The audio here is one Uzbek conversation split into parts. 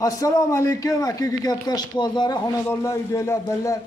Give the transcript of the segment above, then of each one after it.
assalomu alaykum aka uka kaptash qozlari xonadonlar uydagilar billar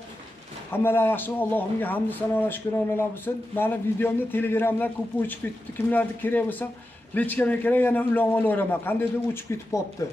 hammalari yaxshimi allohimga hamdu sanolar shukronalar bo'lsin. Mani videomni telegramlar ko'p o'chib ketibdi kimlarga kerak bo'lsa lechkama kerak yana ulanib olaveraman qandaydir o'chib ketib qolibdi.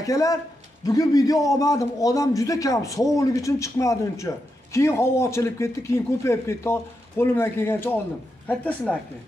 Akalar bugun video olmadim. Odam juda kam sovuqlik uchun chiqmadi uncha. Keyin havo ochilib ketdi keyin ko'payib ketdi. Qo'limdan kelgancha oldim. Qayerdasizlar aka?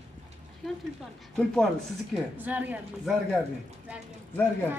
Yon tulpor. tulpor sizniki? Zargarlik. zargarlik zargar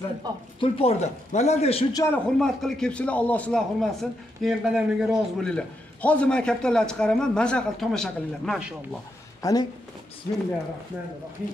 Zargar. Zar- tulporda. Mana shunchalik hurmat qilib kelibsizlar alloh sizlarni hurmatsin. Keyin qadamlarga rozi bo'linglar. Hozir man kaptarlar chiqaraman maza qilib tomosha qilinglar. Mashaalloh qani? Bismillahi rohmanir rohim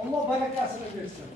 alloh barakasini bersin.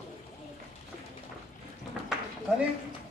Qani?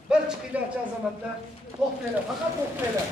Bir chiqinglarchi azamatlar? To'xtanglar faqat to'xtanglar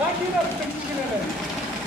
Hangi inatlık kişileri?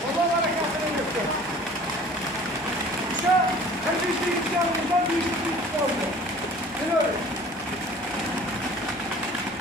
Olan harekatına gitti. Uşa, hem de işte ihtiyacımızdan büyük bir ihtiyaç oldu. Biliyoruz.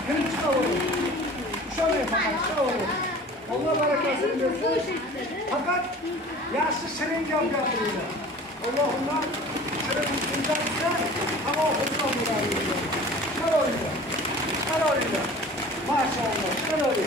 Benim çıkamadım. Allah harekatını görsün. Fakat yaşlı senin gel yaptığında. Allah ondan senin ama o ondan dolayı. Sen oraya. Sen oraya. Maşallah. Sen oraya.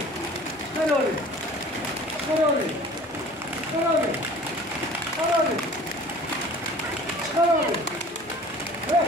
Sen oraya. Hey,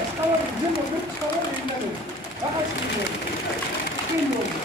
chiqavering jim bo'lib chiqavering indamang faqat chiqavering kim bo'ldi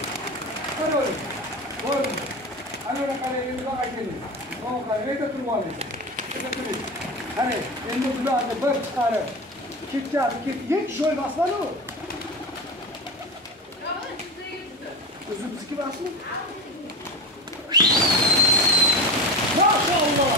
chiqavering bo'ldi ana qarang endi buyoqqa keling buyoqqa qarang yerda turib oling yerda turing qarang endi bularni bir chiqarib ketkazib ket hech bizniki emasmi mashaalloh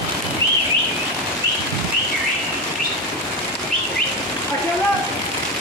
akalar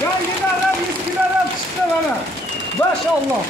yangilar ham eskilar ham chiqdi mana mashaalloh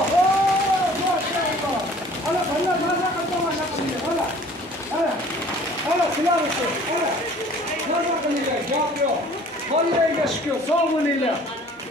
oho mashaalloh ana ana maza qilib tomosha qilinglar ana. Ana ana sizlarnisi ana. Maza qilinglar gap yo'q Allohga shukr, sog' bo'linglar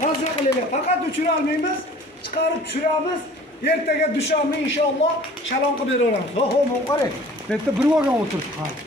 maza qilinglar faqat uchira olmaymiz chiqarib tushiramiz ertaga dushanba inshaalloh shalom qilib beraveramiz oho mana qarang bu yerda bir vagon o'tiribdi qani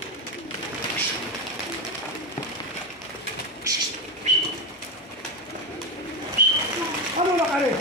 Ana qarang.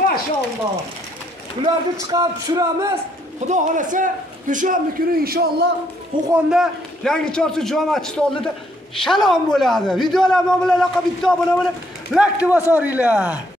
Mashalloh. Bularni chiqarib tushiramiz. Xudo xolasa dushanba kuni inshaalloh Qo'qonda yangi chorchi jamoatchisi oldida shalom bo'ladi. Videolar bilan aloqa bitta obuna bo'lib, like bosoringlar.